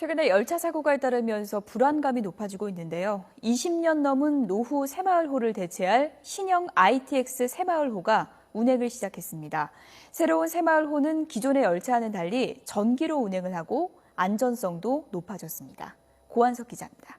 최근에 열차 사고가 잇따르면서 불안감이 높아지고 있는데요. 20년 넘은 노후 새마을호를 대체할 신형 ITX 새마을호가 운행을 시작했습니다. 새로운 새마을호는 기존의 열차와는 달리 전기로 운행을 하고 안전성도 높아졌습니다. 고한석 기자입니다.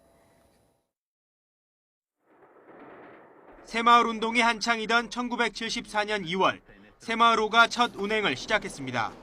새마을 운동이 한창이던 1974년 2월 새마을호가 첫 운행을 시작했습니다.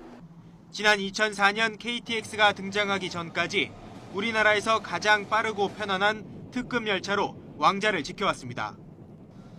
지난 2004년 KTX가 등장하기 전까지 우리나라에서 가장 빠르고 편안한 특급 열차로 왕자를 지켜왔습니다.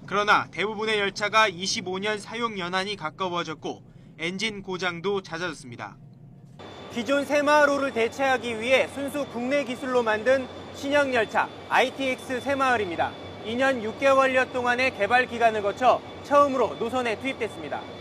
그러나 대부분의 열차가 25년 사용 연한이 가까워졌고 엔진 고장도 잦아졌습니다. 기존 새마을호를 대체하기 위해 순수 국내 기술로 만든 신형 열차 ITX 새마을입니다. 2년 6개월여 동안의 개발 기간을 거쳐 처음으로 노선에 투입됐습니다.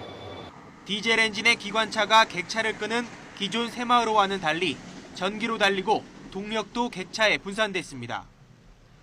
디젤 엔진의 기관차가 객차를 끄는 기존 새마을호와는 달리 전기로 달리고 동력도 객차에 분산됐습니다.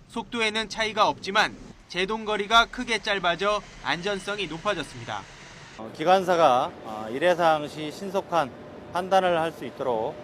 속도에는 차이가 없지만 제동 거리가 크게 짧아져 안전성이 높아졌습니다. 어, 기관사가 어, 일회상 시 신속한 판단을 할 수 있도록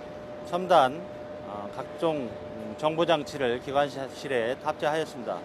첨단 어, 각종 음, 정보 장치를 기관실에 탑재하였습니다.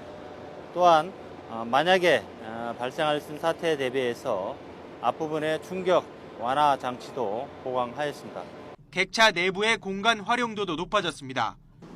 또한 어, 만약에 어, 발생할 수 있는 사태에 대비해서 앞부분의 충격 완화 장치도 보강하였습니다. 객차 내부의 공간 활용도도 높아졌습니다.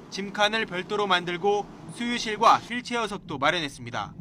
짐칸을 별도로 만들고 수유실과 휠체어석도 마련했습니다.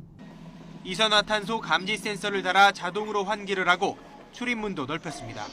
이산화탄소 감지 센서를 달아 자동으로 환기를 하고 출입문도 넓혔습니다.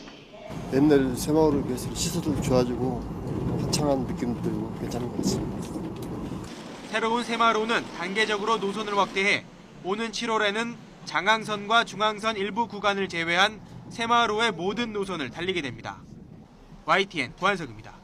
옛날 새마을에 비해서 시설도 좋아지고 화창한 느낌도 들고 괜찮은 것 같습니다. 새로운 새마을호는 단계적으로 노선을 확대해 오는 7월에는 장항선과 중앙선 일부 구간을 제외한 새마을호의 모든 노선을 달리게 됩니다. YTN 고한석입니다.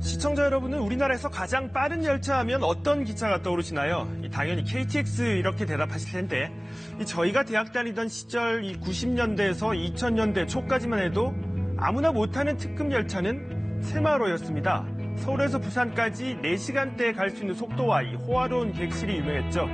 시청자 여러분은 우리나라에서 가장 빠른 열차 하면 어떤 기차가 떠오르시나요? 이 당연히 KTX 이렇게 대답하실 텐데 이 저희가 대학 다니던 시절 이 90년대에서 2000년대 초까지만 해도 아무나 못하는 특급 열차는 새마을호였습니다. 서울에서 부산까지 4시간대에 갈 수 있는 속도와 이 호화로운 객실이 유명했죠.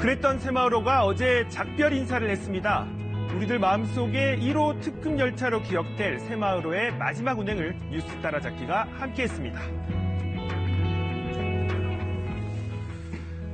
그랬던 새마을호가 어제 작별 인사를 했습니다. 우리들 마음속에 1호 특급 열차로 기억될 새마을호의 마지막 운행을 뉴스 따라잡기가 함께했습니다.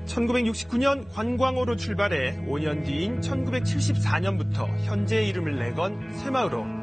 1969년 관광호로 출발해 5년 뒤인 1974년부터 현재 이름을 내건 새마을호.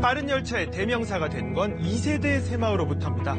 빠른 열차의 대명사가 된 건 2세대 새마을호부터입니다.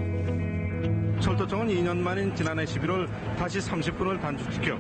철도청은 2년 만인 지난해 11월 다시 30분을 단축시켜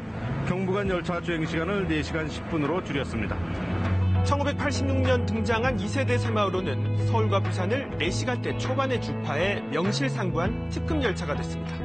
경부간 열차 주행 시간을 4시간 10분으로 줄였습니다. 1986년 등장한 2세대 새마을호는 서울과 부산을 4시간대 초반에 주파해 명실상부한 특급 열차가 됐습니다.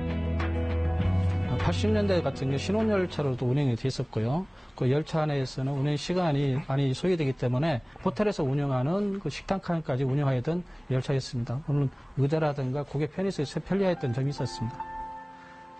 80년대 같은 경우 신혼열차로도 운행이 됐었고요. 그 열차 안에서는 운행 시간이 많이 소요되기 때문에 호텔에서 운영하는 그 식당 칸까지 운영하였던 열차였습니다. 물론 의자라든가 고객 편의성이 편리했던 점이 있었습니다.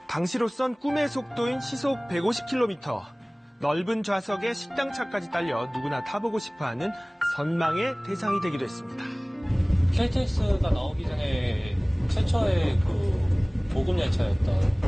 당시로선 꿈의 속도인 시속 150km, 넓은 좌석에 식당차까지 딸려 누구나 타보고 싶어하는 선망의 대상이 되기도 했습니다. KTX가 나오기 전에 최초의 그 보급 열차였던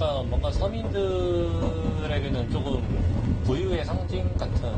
약간 뭔가 서민들에게는 조금 부유의 상징 같은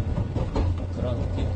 그런 느낌.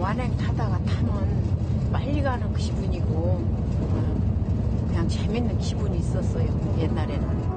완행 타다가 타면 빨리 가는 그 기분이고 어, 그냥 재밌는 기분이 있었어요 옛날에는.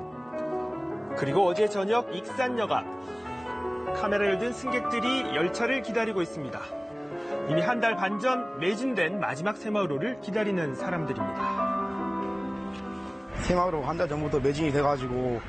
그리고 어제 저녁 익산역 앞 카메라를 든 승객들이 열차를 기다리고 있습니다. 이미 한 달 반 전 매진된 마지막 새마을호를 기다리는 사람들입니다. 새마을호 한달 전부터 매진이 돼가지고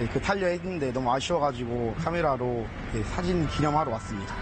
예, 그 탈려 했는데 너무 아쉬워가지고 카메라로 예, 사진 기념하러 왔습니다.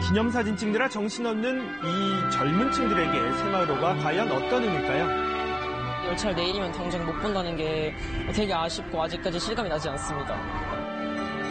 기념사진 찍느라 정신없는 이 젊은 층들에게 새마을호가 과연 어떤 의미일까요? 열차를 내일이면 당장 못 본다는 게 되게 아쉽고 아직까지 실감이 나지 않습니다.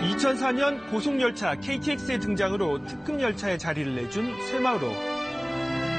2004년 고속열차 KTX의 등장으로 특급 열차의 자리를 내준 새마을호.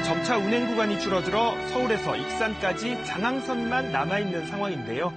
점차 운행 구간이 줄어들어 서울에서 익산까지 장항선만 남아있는 상황인데요.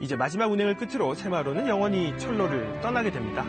이제 마지막 운행을 끝으로 새마을호는 영원히 철로를 떠나게 됩니다.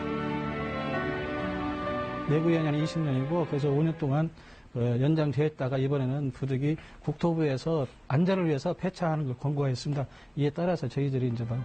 내부 연연이 20년이고 그래서 5년 동안 어, 연장되었다가 이번에는 부득이 국토부에서 안전을 위해서 폐차하는 걸 권고했습니다. 이에 따라서 저희들이 이제 막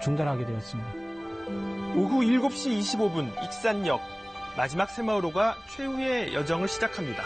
중단하게 되었습니다. 오후 7시 25분 익산역 마지막 새마을호가 최후의 여정을 시작합니다.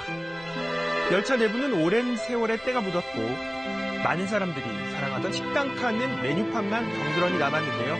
열차 내부는 오랜 세월의 때가 묻었고 많은 사람들이 사랑하던 식당 칸은 메뉴판만 덩그러니 남았는데요.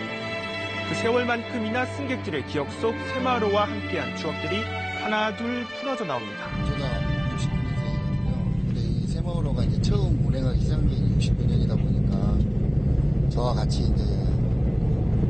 그 세월만큼이나 승객들의 기억 속 새마을호와 함께한 추억들이 하나 둘 풀어져 나옵니다. 제가 69년생이거든요. 근데 이 새마을호가 이제 처음 운행하기 시작한 게 69년이다 보니까 저와 같이 이제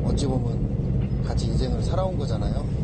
어찌 보면 같이 인생을 살아온 거잖아요.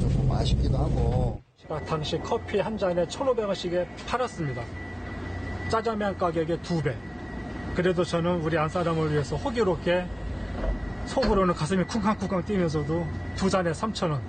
조금 아쉽기도 하고. 제가 당시 커피 한 잔에 1,500원씩에 팔았습니다. 짜장면 가격의 두 배. 그래도 저는 우리 안 사람을 위해서 호기롭게 속으로는 가슴이 쿵쾅쿵쾅 뛰면서도 두 잔에 3,000원.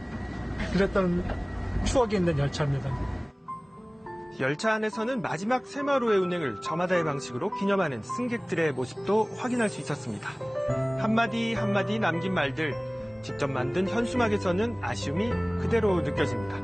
그랬던 추억이 있는 열차입니다. 열차 안에서는 마지막 새마을호의 운행을 저마다의 방식으로 기념하는 승객들의 모습도 확인할 수 있었습니다. 한마디 한마디 남긴 말들, 직접 만든 현수막에서는 아쉬움이 그대로 느껴집니다.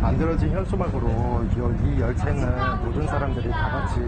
만들어진 현수막으로 이 열차는 모든 사람들이 다 같이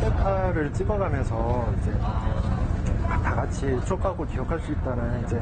셀카를 찍어가면서 이제 다 같이 추억하고 기억할 수 있다는 이제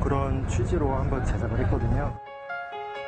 그런 취지로 한번 제작을 했거든요.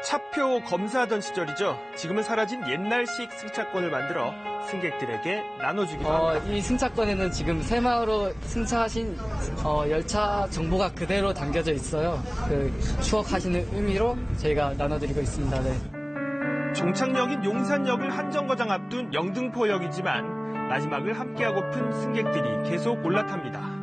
차표 검사하던 시절이죠. 지금은 사라진 옛날식 승차권을 만들어 승객들에게 나눠주기도 어, 합니다. 이 승차권에는 지금 새마을호 승차하신 어, 열차 정보가 그대로 담겨져 있어요. 그 추억하시는 의미로 저희가 나눠드리고 있습니다. 네. 종착역인 용산역을 한정거장 앞둔 영등포역이지만 마지막을 함께하고픈 승객들이 계속 올라탑니다.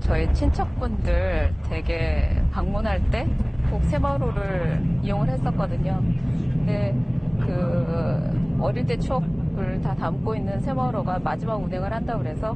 저희 친척분들 되게 방문할 때 꼭 새마을호를 이용을 했었거든요. 근데 그 어릴 때 추억을 다 담고 있는 새마을호가 마지막 운행을 한다 그래서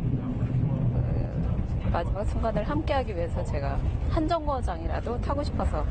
그 마지막 순간을 함께하기 위해서 제가 한 정거장이라도 타고 싶어서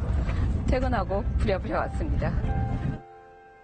퇴근하고 부랴부랴 왔습니다.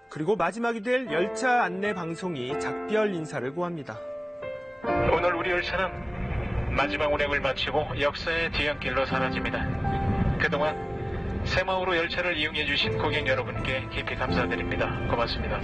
그리고 마지막이 될 열차 안내 방송이 작별 인사를 고합니다. 오늘 우리 열차는 마지막 운행을 마치고 역사의 뒤안길로 사라집니다. 그동안 새마을호 열차를 이용해 주신 고객 여러분께 깊이 감사드립니다. 고맙습니다.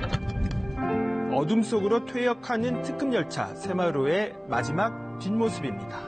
어둠 속으로 퇴역하는 특급 열차 새마을호의 마지막 뒷모습입니다.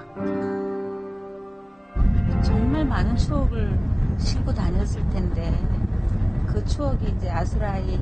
정말 많은 추억을 싣고 다녔을 텐데 그 추억이 이제 아수라이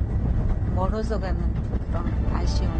멀어져 가는 그런 아쉬움.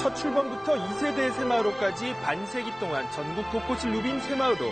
첫 출범부터 2세대 새마을호까지 반세기 동안 전국 곳곳을 누빈 새마을호.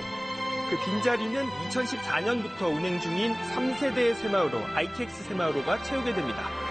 그 빈자리는 2014년부터 운행 중인 3세대 새마을호, ITX 새마을호가 채우게 됩니다.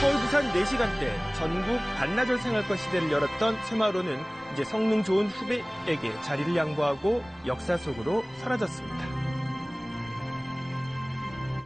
서울 부산 4시간대 전국 반나절 생활권 시대를 열었던 새마을호는 이제 성능 좋은 후배에게 자리를 양보하고 역사 속으로 사라졌습니다.